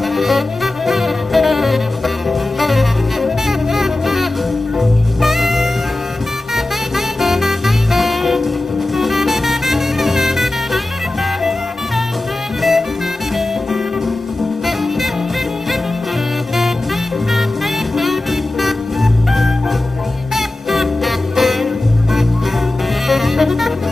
Música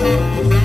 Thank you.